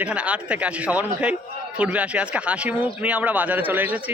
যেখানে আট থেকে আসে সবার মুখেই ফুটবে আসি আজকে হাসি মুখ নিয়ে আমরা বাজারে চলে এসেছি।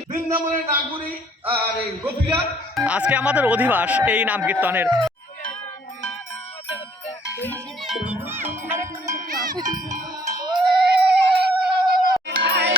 আজকে আমাদের অধিবাস এই নাম কীর্তনের।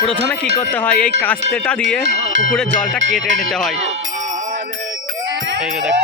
প্রথমে কি করতে হয়? এই কাস্তেটা দিয়ে পুকুরের জলটা কেটে নিতে হয়। এই যে দেখো।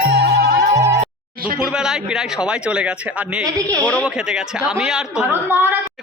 দুপুরবেলায় প্রায় সবাই চলে গেছে। আর নেই গৌরবও খেতে গেছে। আমি আর তো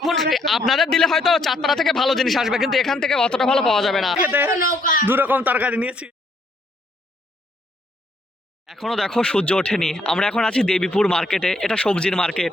দেখুন আপনাদের দিলে হয়তো চাঁদপাড়া থেকে ভালো জিনিস আসবে কিন্তু এখান থেকে অতটা ভালো পাওয়া যাবে না। খেতে দু রকম তরকারি নিয়েছি। এখনও দেখো সূর্য ওঠেনি। আমরা এখন আছি দেবীপুর মার্কেটে এটা সবজির মার্কেট।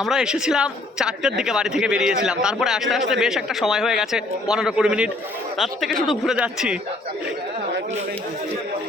আমরা এসেছিলাম চারটের দিকে বাড়ি থেকে বেরিয়েছিলাম। তারপরে আস্তে আস্তে বেশ একটা সময় হয়ে গেছে, পনেরো কুড়ি মিনিট। তার থেকে শুধু ঘুরে যাচ্ছি।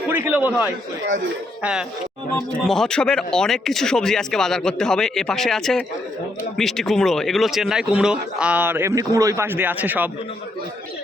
কুড়ি কিলো বোধ হয়। হ্যাঁ। মহোৎসবের অনেক কিছু সবজি আজকে বাজার করতে হবে। এ পাশে আছে মিষ্টি কুমড়ো, এগুলো চেন্নাই কুমড়ো, আর এমনি কুমড়ো ওই পাশ দিয়ে আছে সব।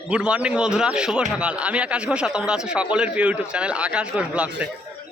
গুড মর্নিং বন্ধুরা, শুভ সকাল। আমি আকাশ ঘোষ আর তোমরা আছো সকলের প্রিয় ইউটিউব চ্যানেল আকাশ ঘোষ ব্লগসে,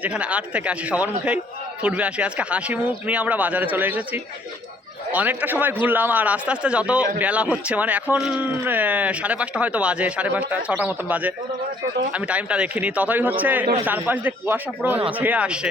যেখানে আট থেকে আসি সবার মুখেই। ফুটবে আসি আজকে হাসি মুখ নিয়ে আমরা বাজারে চলে এসেছি। অনেকটা সময় ঘুরলাম আর আস্তে আস্তে যত বেলা হচ্ছে মানে এখন সাড়ে পাঁচটা হয়তো বাজে, সাড়ে পাঁচটা, ছটা মতন বাজে। আমি টাইমটা দেখিনি। ততই হচ্ছে চারপাশ দিয়ে কুয়াশা পুরো ছেয়ে আসছে।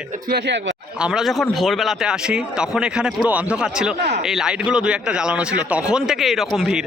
আমরা যখন ভোরবেলাতে আসি, তখন এখানে পুরো অন্ধকার ছিল। এই লাইটগুলো দু একটা জ্বালানো ছিল। তখন থেকে এইরকম ভিড়।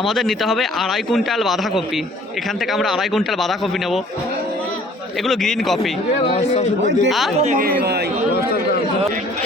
আমাদের নিতে হবে আড়াই কুইন্টাল বাঁধাকপি। এখান থেকে আমরা আড়াই কুইন্টাল বাঁধাকপি নেব। এগুলো গ্রিন কপি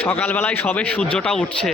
সকালবেলায় সবে সূর্যটা উঠছে।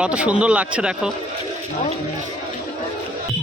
কত সুন্দর লাগছে, দেখো।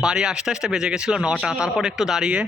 বাড়ি আসতে আসতে বেজে গেছিল নটা, তারপর একটু দাঁড়িয়ে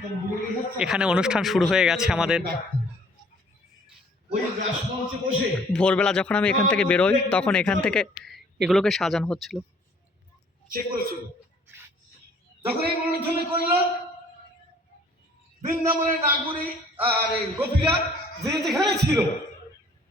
এখানে অনুষ্ঠান শুরু হয়ে গেছে আমাদের। ভোরবেলা যখন আমি এখান থেকে বেরোই, তখন এখান থেকে এগুলোকে সাজানো হচ্ছিল। বৃন্দাবনের আর গোপীরা যে যেখানে ছিল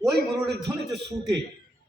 ওই মনোরঞ্জনীতে শুটে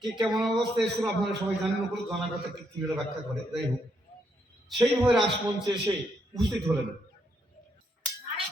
কি কেমন অবস্থায় এসে আপনারা সবাই জানেন করে জনাগত কীর্তিগুলো ব্যাখ্যা করে যাই হোক। সেইভাবে রাসমঞ্চে এসে উপস্থিত হলেন।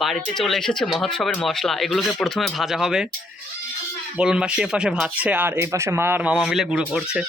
বাড়িতে চলে এসেছে মহোৎসবের মশলা এগুলোকে প্রথমে ভাজা হবে। বলুন মাসি এ পাশে ভাজছে আর এই পাশে মা আর মামা মিলে গুঁড়ো করছে।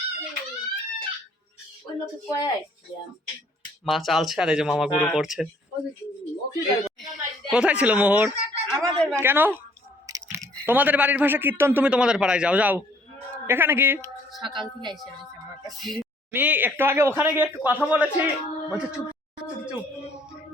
মা চালছে আর এই যে মামা গুঁড়ো করছে। কোথায় ছিল মোহর? কেন? তোমাদের বাড়ির ভাষা কীর্তন তুমি তোমাদের পাড়ায় যাও যাও। এখানে কি? সকাল থেকে আইসে রয়েছে আমার কাছে। আমি একটু আগে ওখানে গিয়ে একটু কথা বলেছি। বলছে চুপ চুপ চুপ।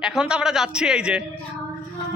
এখন তো আমরা যাচ্ছি এই যে।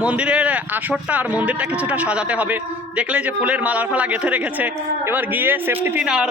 মন্দিরের আসরটা আর মন্দিরটা কিছুটা সাজাতে হবে। দেখলে যে ফুলের মালার ফালা গেঁথে রেখেছে। এবার গিয়ে সেফটি পিন আর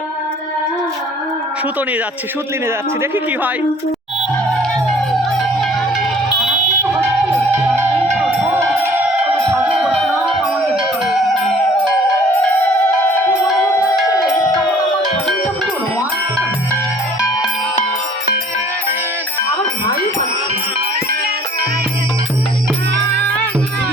সুতো নিয়ে যাচ্ছি সুতলি নিয়ে যাচ্ছি। দেখি কি হয়।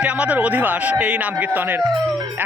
আজকে আমাদের অধিবাস এই নাম কীর্তনের।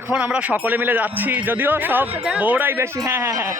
এখন আমরা সকলে মিলে যাচ্ছি, যদিও সব গৌড়াই বেশি হ্যাঁ হ্যাঁ হ্যাঁ।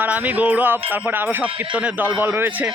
আর আমি গৌরব, তারপরে আরও সব কীর্তনের দলবল রয়েছে।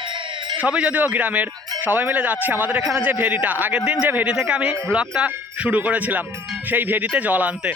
সবই যদিও গ্রামের, সবাই মিলে যাচ্ছি। আমাদের এখানে যে ভেরিটা, আগের দিন যে ভেরি থেকে আমি ব্লগটা শুরু করেছিলাম, সেই ভেরিতে জল আনতে।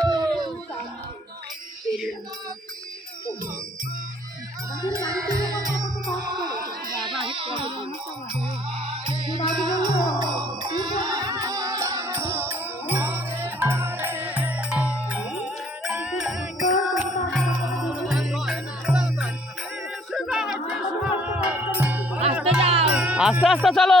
আস্তে আস্তে চলো।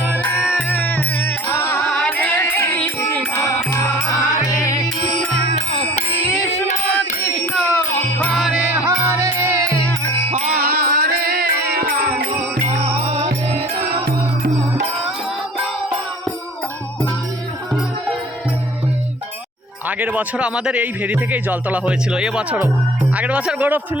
আগের বছর আমাদের এই ভেরি থেকেই জল তোলা হয়েছিল এ বছরও। আগের বছর গৌরব ছিল?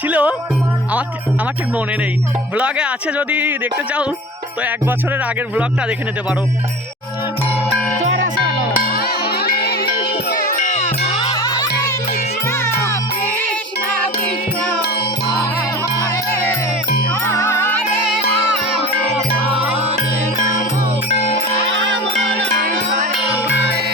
ছিল? আমার আমার ঠিক মনে নেই। ব্লগে আছে যদি দেখতে চাও তো এক বছরের আগের ব্লগটা দেখে নিতে পারো।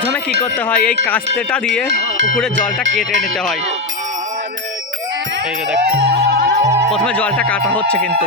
প্রথমে কি করতে হয়? এই কাস্তেটা দিয়ে পুকুরের জলটা কেটে নিতে হয়। এই যে দেখো। প্রথমে জলটা কাটা হচ্ছে কিন্তু।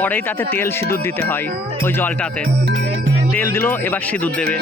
তারপরেই তাতে তেল সিঁদুর দিতে হয় ওই জলটাতে। তেল দিল এবার সিঁদুর দেবে।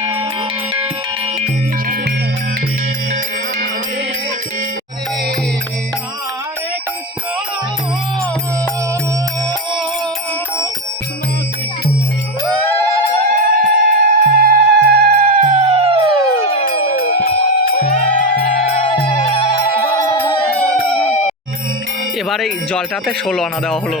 এবার এই জলটাতে ষোলো আনা দেওয়া হলো।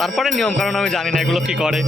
তারপরে নিয়ম কারণ আমি জানি না এগুলো কি করে।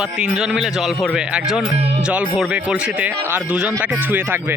এবার তিনজন মিলে জল ভরবে। একজন জল ভরবে কলসিতে আর দুজন তাকে ছুঁয়ে থাকবে।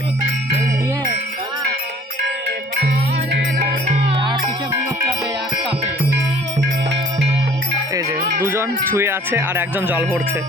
এই যে, দুজন ছুঁয়ে আছে আর একজন জল ভরছে।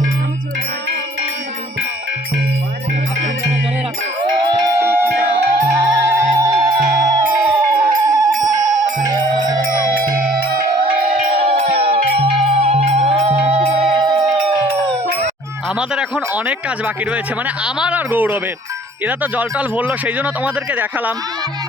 আমাদের এখন অনেক কাজ বাকি রয়েছে মানে আমার আর গৌরবের। এরা তো জল টল ভরলো, সেই জন্য তোমাদেরকে দেখালাম।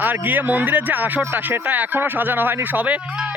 আর গিয়ে মন্দিরের যে আসরটা, সেটা এখনও সাজানো হয়নি। সবে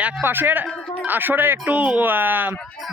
এক পাশের আসরে একটু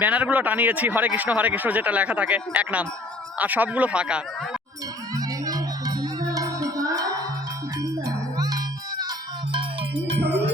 ব্যানারগুলো টানিয়েছি, হরে কৃষ্ণ হরে কৃষ্ণ যেটা লেখা থাকে, এক নাম। আর সবগুলো ফাঁকা। রাধারমণ প্রকার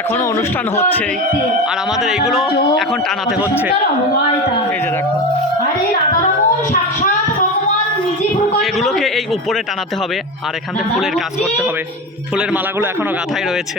এখনও অনুষ্ঠান হচ্ছেই আর আমাদের এইগুলো এখন টানাতে হচ্ছে। এই যে দেখো। এগুলোকে এই উপরে টানাতে হবে আর এখান থেকে ফুলের কাজ করতে হবে। ফুলের মালাগুলো এখনও গাথায় রয়েছে।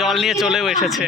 জল নিয়ে চলেও এসেছে।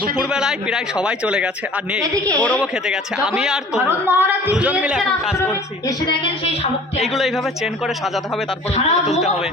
দুপুরবেলায় প্রায় সবাই চলে গেছে আর নেই গৌরবও খেতে গেছে আমি আর মহারাজ দুজন মিলে এখন কাজ করছি। এইগুলো এইভাবে চেন করে সাজাতে হবে তারপর তুলতে হবে।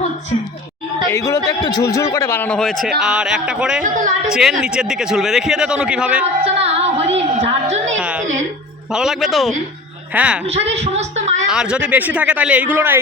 এইগুলো তো একটু ঝুলঝুল করে বানানো হয়েছে আর একটা করে চেন নিচের দিকে ঝুলবে। দেখিয়ে দে তনু কীভাবে। হ্যাঁ। ভালো লাগবে তো? হ্যাঁ। আর যদি বেশি থাকে তাহলে এইগুলো না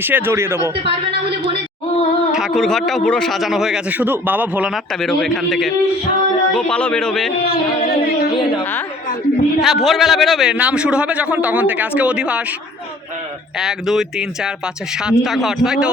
ইসে জড়িয়ে দেবো। ঠাকুর ঘরটাও পুরো সাজানো হয়ে গেছে। শুধু বাবা ভোলানাথটা বেরোবে এখান থেকে। গোপালও বেরোবে। হ্যাঁ? হ্যাঁ ভোরবেলা বেরোবে। নাম শুরু হবে যখন তখন থেকে। আজকে অধিবাস। এক দুই তিন চার পাঁচ ছয়, সাতটা ঘর তাই তো?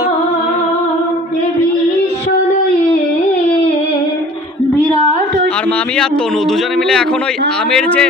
আর মামি আর তনু দুজনে মিলে এখন ওই আমের যে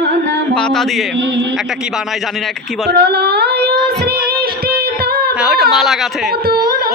পাতা দিয়ে একটা কি বানায় জানি না কি বলে? হ্যাঁ ওইটা মালা গাছে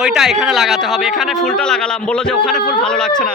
ওইটা এখানে লাগাতে হবে। এখানে ফুলটা লাগালাম। বলল যে ওখানে ফুল ভালো লাগছে না।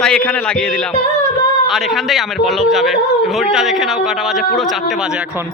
তাই এখানে লাগিয়ে দিলাম। আর এখান থেকেই আমের পল্লব যাবে। ঘড়িটা দেখে নাও কটা বাজে? পুরো চারটে বাজে এখন।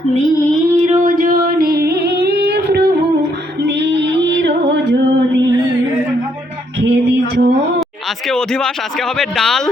আজকে অধিবাস আজকে হবে ডাল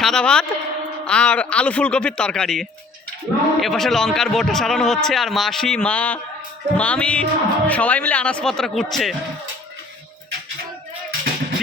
সাদা ভাত আর আলু ফুলকপির তরকারি। এপাশে লঙ্কার বোট সারানো হচ্ছে আর মাসি মা মামি সবাই মিলে আনাজপত্র কুটছে।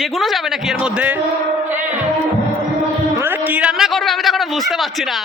বেগুনও যাবে নাকি এর মধ্যে? কি রান্না করবে আমি তো এখনও বুঝতে পারছি না।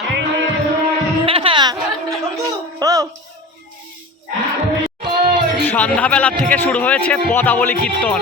সন্ধ্যাবেলার থেকে শুরু হয়েছে পদাবলী কীর্তন।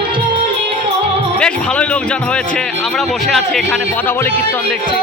বেশ ভালোই লোকজন হয়েছে, আমরা বসে আছি এখানে পদাবলী কীর্তন দেখছি।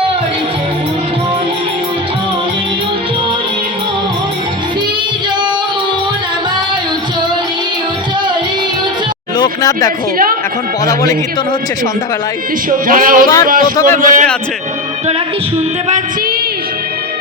লোকনাথ দেখো এখন পদাবলী কীর্তন হচ্ছে সন্ধ্যাবেলায়। সবার প্রথমে বসে আছে তোরা কি শুনতে পাচ্ছিস?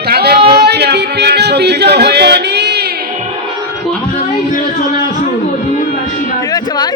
তাদের বিপিন বিজন হয়ে আমাদের মন্দিরে চলে আসুন। মধুরবাসী কি ভাই?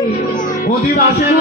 অধিবাসের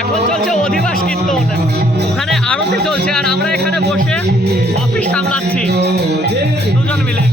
এখন চলছে অধিবাস কীর্তন। ওখানে আরতি চলছে আর আমরা এখানে বসে অফিস সামলাচ্ছি। দুজন মিলে।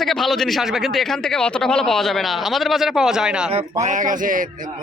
থেকে ভালো জিনিস আসবে কিন্তু এখান থেকে অতটা ভালো পাওয়া যাবে না। আমাদের বাজারে পাওয়া যায় না।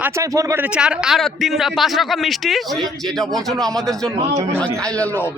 আচ্ছা আমি ফোন করে দিচ্ছি। আর আর তিন পাঁচ রকম মিষ্টি? যেটা বলছো না আমাদের জন্য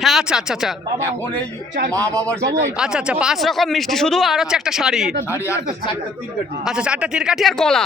হ্যাঁ আচ্ছা আচ্ছা আচ্ছা। এখন এই মা বাবার আচ্ছা আচ্ছা পাঁচ রকম মিষ্টি শুধু আর হচ্ছে একটা শাড়ি। শাড়ি আর চারটে তিন কাটি আচ্ছা চারটা তিরকাঠি আর কলা।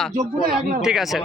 ঠিক আছে।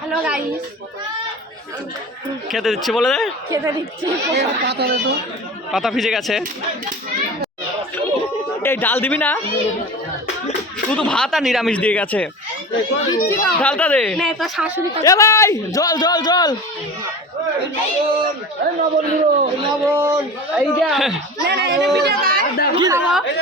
হ্যালো গাইস খেতে দিচ্ছি বলে দে। খেতে দিচ্ছি। পাতা ভিজে গেছে। এই ডাল দিবি না? শুধু ভাত আর নিরামিষ দিয়ে গেছে। ডালটা দে। এ ভাই, জল জল জল।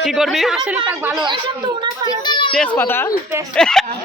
কি করবি? তেজপাতা।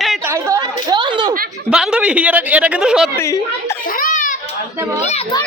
এই তাই তো। বন্ধু, বান্ধবী, এটা এটা কিন্তু সত্যি।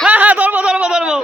হ্যাঁ হ্যাঁ ধরবো ধরবো ধরবো।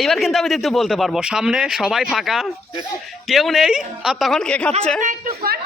এইবার কিন্তু আমি দেখতে বলতে পারব সামনে সবাই ফাঁকা কেউ নেই আর তখন কে খাচ্ছে? একটু কর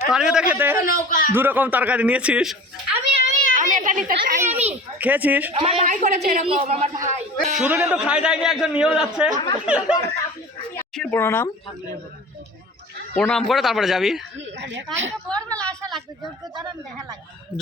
পারবি তো খেতে দু রকম তরকারি নিয়েছিস। আমি আমি আমি। এটা নিতে চাই আমি। খেয়েছিস? আমার ভাই করেছে এরকম আমার ভাই। শুধু কিন্তু খাই যায়নি একজন নিয়েও যাচ্ছে। প্রণাম প্রণাম করে, তারপরে যাবি?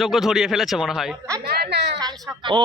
যোগ্য ধরিয়ে ফেলেছে মনে হয়। ও,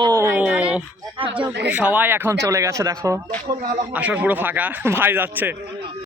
সবাই এখন চলে গেছে, দেখো। আসল পুরো ফাঁকা, ভাই যাচ্ছে।